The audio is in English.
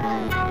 Bye.